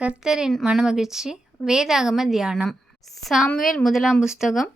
கர்த்தரின் மனமகிழ்ச்சி வேதாகம தியானம். சாமுவேல் முதலாம் புஸ்தகம்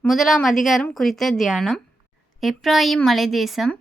முதலாம் அதிகாரம் குறித்த தியானம். எப்ராயிம் மலைதேசம்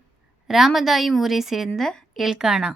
ராமதாயும் ஊரை சேர்ந்த எல்கானா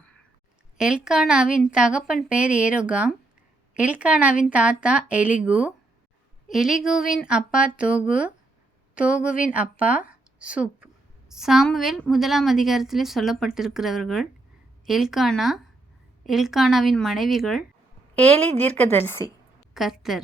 எல்கானாவின் தகப்பன் பெயர் ஏரோகாம் எல்கானாவின் தாத்தா எலிகு. எலிகுவின் அப்பா தோகு தோகுவின் அப்பா சூப். சாமுவேல் முதலாம் அதிகாரத்தில் சொல்லப்பட்டிருக்கிறவர்கள் எல்கானா எல்கானாவின் மனைவிகள் ஏலி தீர்க்கதரிசி. கர்த்தர்.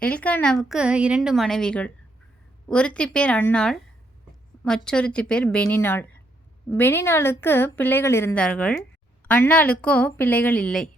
எல்கானாவுக்கு இரண்டு மனைவிகள். ஒருத்தி பேர் அன்னாள் மற்றொருத்தி பேர் பெனினாள். பெனினாளுக்கு பிள்ளைகள் இருந்தார்கள் அன்னாளுக்கோ பிள்ளைகள் இல்லை.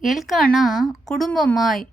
எல்கானா குடும்பமாய்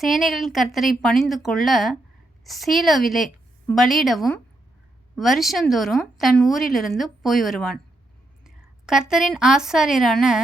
சேனைகளின் கர்த்தரை பணிந்து கொள்ள சீலோவிலே பலியிடவும் வருஷந்தோறும் தன் ஊரிலிருந்து போய் வருவான். கர்த்தரின் ஆசாரியரான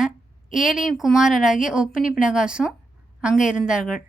ஏலியின் குமாரராகிய ஒப்பினி பினகாசும் அங்கே இருந்தார்கள்.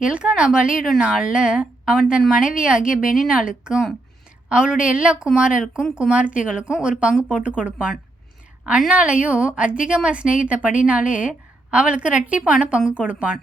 எல்கானா பலியிடும் நாளில் அவன் தன் மனைவியாகிய பெனினாளுக்கும் அவளுடைய எல்லா குமாரருக்கும் குமார்த்திகளுக்கும் ஒரு பங்கு போட்டு கொடுப்பான். அண்ணாலையோ அதிகமாக சிநேகித்தபடினாலே அவளுக்கு இரட்டிப்பான பங்கு கொடுப்பான்.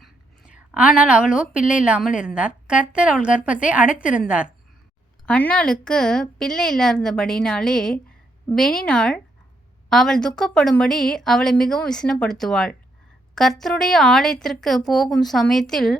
ஆனால் அவளோ பிள்ளை இல்லாமல் இருந்தார். கர்த்தர் அவள் கர்ப்பத்தை அடைத்திருந்தார். அண்ணாளுக்கு பிள்ளை இல்லாதபடினாலே பெனினாள் அவள் துக்கப்படும்படி அவளை மிகவும் விசனப்படுத்துவாள். கர்த்தருடைய ஆலயத்திற்கு போகும் சமயத்தில்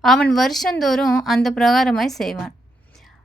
அவன் வருஷந்தோறும் அந்த பிரகாரமாய் செய்வான்.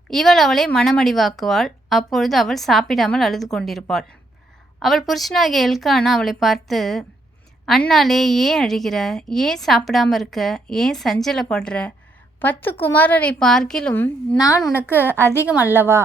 இவள் அவளை மனமடிவாக்குவாள். அப்பொழுது அவள் சாப்பிடாமல் அழுது கொண்டிருப்பாள். அவள் புருஷனாகிய எல்கானா அவளை பார்த்து அண்ணாலே ஏன் அழுகிற? ஏன் சாப்பிடாம இருக்க? ஏன் சஞ்சலப்படுற? பத்து குமாரரை பார்க்கிலும் நான் உனக்கு அதிகம் அல்லவா?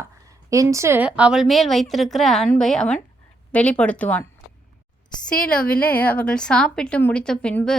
என்று அவள் மேல் வைத்திருக்கிற அன்பை அவன் வெளிப்படுத்துவான். சீலோவிலே அவர்கள் சாப்பிட்டு முடித்த பின்பு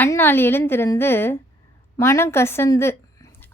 அண்ணாள் எழுந்திருந்து மனம் கசந்து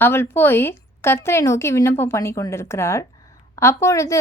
அவள் போய் கத்தரை நோக்கி விண்ணப்பம் பண்ணி கொண்டிருக்கிறாள். அப்பொழுது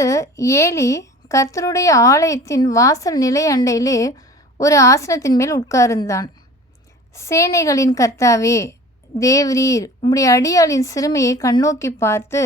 ஏலி கர்த்தருடைய ஆலயத்தின் வாசல் நிலை அண்டையிலே ஒரு ஆசனத்தின் மேல் உட்கார்ந்தான். சேனைகளின் கர்த்தாவே தேவரீர் உம்முடைய அடியாளின் சிறுமையை கண்ணோக்கி பார்த்து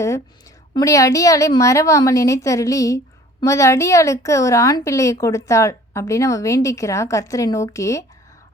உம்முடைய அடியாளை மறவாமல் நினைத்தருளி மது அடியாளுக்கு ஒரு ஆண் பிள்ளையை கொடுத்தாள் அப்படின்னு அவன் வேண்டிக்கிறா கர்த்தரை நோக்கி.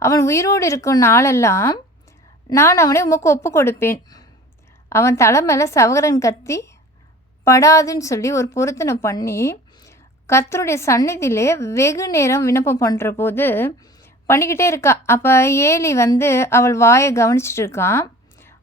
அவன் உயிரோடு இருக்கும் நாளெல்லாம் நான் அவனை உமக்கு ஒப்பு கொடுப்பேன். அவன் தலை மேலே சவகரன் கத்தி படாதுன்னு சொல்லி ஒரு பொருத்தனை பண்ணி கர்த்தருடைய சந்நிதியிலே வெகு நேரம் விண்ணப்பம் பண்ணுற போது பண்ணிக்கிட்டே இருக்கா. அப்போ ஏலி வந்து அவள் வாயை கவனிச்சிட்டு இருக்கான்.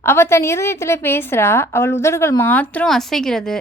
அவள் தன் இருதயத்தில் பேசுகிறா அவள் உதடுகள் மாத்திரம் அசைக்கிறது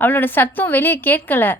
அவளோட சத்தம் வெளியே கேட்கலை.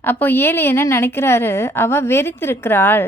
அப்போ ஏலி என்ன நினைக்கிறாரு? அவள் வெறித்திருக்கிறாள்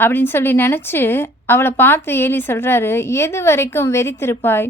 அப்படின்னு சொல்லி நினச்சி அவளை பார்த்து ஏலி சொல்கிறாரு எது வரைக்கும் வெறித்திருப்பாய்?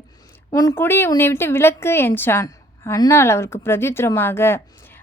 உன் குடியை உன்னை விட்டு விலக்கு என்றான். அண்ணால் அவருக்கு பிரதித்திரமாக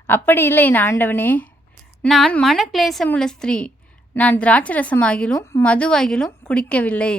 அப்படி இல்லை என் ஆண்டவனே நான் மனக்லேசம் உள்ள ஸ்திரீ. நான் திராட்சரசமாகிலும் மதுவாகிலும் குடிக்கவில்லை.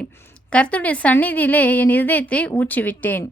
கர்த்தருடைய சந்நிதியிலே என் இருதயத்தை ஊற்றிவிட்டேன்.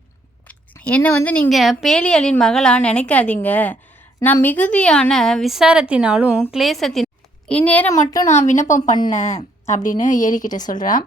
என்னை வந்து நீங்கள் பேலியலின் மகளாக நினைக்காதீங்க. நான் மிகுதியான விசாரத்தினாலும் கிளேசத்தின் இந்நேரம் மட்டும் நான் விண்ணப்பம் பண்ணேன் அப்படின்னு ஏலிக்கிட்ட சொல்கிறான்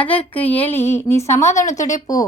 அதற்கு ஏலி நீ சமாதானத்தோடே போ.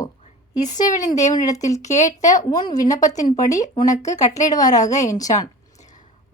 இஸ்ரேவேலின் தேவனிடத்தில் கேட்ட உன் விண்ணப்பத்தின்படி உனக்கு கட்டளையிடுவாராக என்றான்.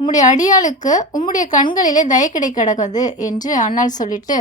உம்முடைய அடியாளுக்கு உம்முடைய கண்களிலே தய கிடை கிடக்குது என்று அண்ணால் சொல்லிட்டு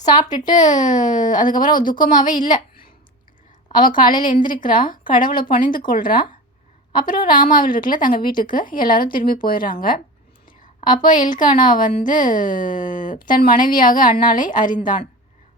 சாப்பிட்டுட்டு அதுக்கப்புறம் அவள் துக்கமாகவே இல்லை. அவள் காலையில் எந்திரிக்கிறா கடவுளை பணிந்து கொள்கிறா அப்புறம் ராமாவில் இருக்கல தங்கள் வீட்டுக்கு எல்லாரும் திரும்பி போயிடுறாங்க. அப்போ எல்கானா வந்து தன் மனைவியாக அண்ணாலை அறிந்தான்.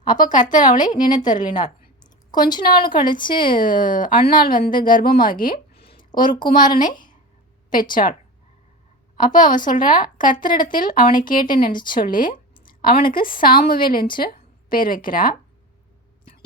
அப்போ கத்தர் அவளை நினைத்தருளினார். கொஞ்ச நாள் கழித்து அண்ணாள் வந்து கர்ப்பமாகி ஒரு குமாரனை பெற்றாள். அப்போ அவள் சொல்கிறா கத்தரிடத்தில் அவனை கேட்டேன் என்று சொல்லி அவனுக்கு சாமுவேல் என்று பேர் வைக்கிறா.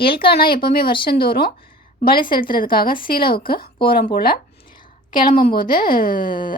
எல்கானா எப்போவுமே வருஷந்தோறும் பலி செலுத்துறதுக்காக சீலவுக்கு போகிறோம் போல். கிளம்பும்போது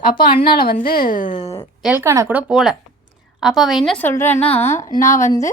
அப்போ அண்ணாவில் வந்து எல்கானா கூட போகல அப்போ அவன் என்ன சொல்கிறான்னா நான் வந்து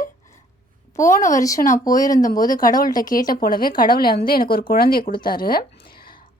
போன வருஷம் நான் போயிருந்தபோது கடவுள்கிட்ட கேட்ட போலவே கடவுளை வந்து எனக்கு ஒரு குழந்தைய கொடுத்தாரு.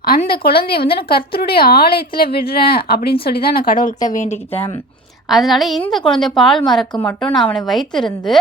அந்த குழந்தைய வந்து நான் கர்த்தருடைய ஆலயத்தில் விடுறேன் அப்படின்னு சொல்லி தான் நான் கடவுள்கிட்ட வேண்டிக்கிட்டேன். அதனால் இந்த குழந்தை பால் மறக்க மட்டும் நான் அவனை வைத்திருந்து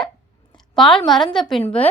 பால் மறந்த பின்பு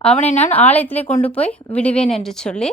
அவனை நான் ஆலயத்திலே கொண்டு போய் விடுவேன் என்று சொல்லி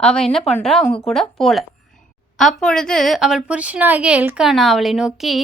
அவன் என்ன பண்ணுறா அவங்க கூட போகல அப்பொழுது அவள் புருஷனாகிய எல்கானா அவளை நோக்கி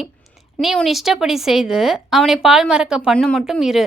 நீ உன் இஷ்டப்படி செய்து அவனை பால் மறக்க பண்ணு மட்டும் இரு.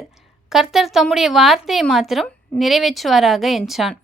கர்த்தர் தம்முடைய வார்த்தையை மாத்திரம் நிறைவேற்றுவாராக என்றான்.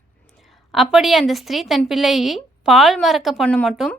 அப்படியே அந்த ஸ்திரீ தன் பிள்ளையை பால் மறக்க பண்ணு மட்டும்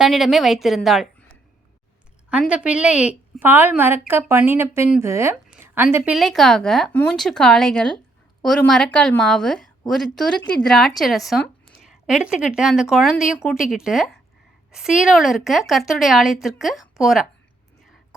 தன்னிடமே வைத்திருந்தாள். அந்த பிள்ளையை பால் மறக்க பண்ணின பின்பு அந்த பிள்ளைக்காக மூன்று காளைகள் ஒரு மரக்கால் மாவு ஒரு துருத்தி திராட்சை ரசம் எடுத்துக்கிட்டு அந்த குழந்தையும் கூட்டிக்கிட்டு சீலோவில் இருக்க கர்த்தருடைய ஆலயத்திற்கு போகிறா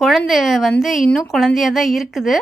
குழந்தை வந்து இன்னும் குழந்தையாக தான் இருக்குது.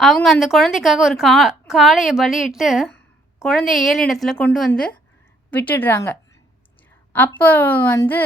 அவங்க அந்த குழந்தைக்காக ஒரு கா காளையை பலியிட்டு குழந்தைய ஏழிடத்தில் கொண்டு வந்து விட்டுடுறாங்க. அப்போ வந்து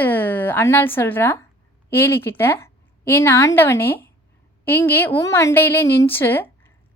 அண்ணாள் சொல்கிறா ஏலிக்கிட்ட என் ஆண்டவனே இங்கே உம் அண்டையிலே நின்று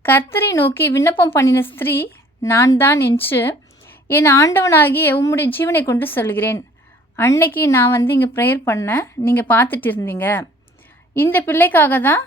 கர்த்தரை நோக்கி விண்ணப்பம் பண்ணின ஸ்திரீ நான் தான் என்று என் ஆண்டவனாகிய உம்முடைய ஜீவனை கொண்டு சொல்கிறேன். அன்னைக்கு நான் வந்து இங்கே ப்ரேயர் பண்ணேன் நீங்கள் பார்த்துட்டு இருந்தீங்க. இந்த பிள்ளைக்காக தான்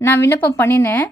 நான் விண்ணப்பம் பண்ணினேன்.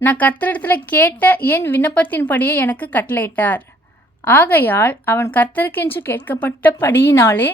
நான் கர்த்தரிடத்தில் கேட்ட என் விண்ணப்பத்தின்படியே எனக்கு கட்டளையிட்டார். ஆகையால் அவன் கர்த்தருக்கென்று கேட்கப்பட்டபடியினாலே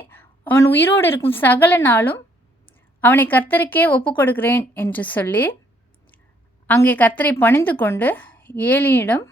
அவன் உயிரோடு இருக்கும் சகல நாளும் அவனை கர்த்தருக்கே ஒப்பு கொடுக்கிறேன் என்று சொல்லி அங்கே கர்த்தரை பணிந்து கொண்டு ஏலியிடம்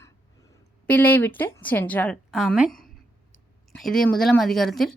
பிள்ளை விட்டு சென்றாள். ஆமேன். இது முதலாம் அதிகாரத்தில்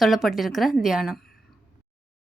சொல்லப்பட்டிருக்கிற தியானம்.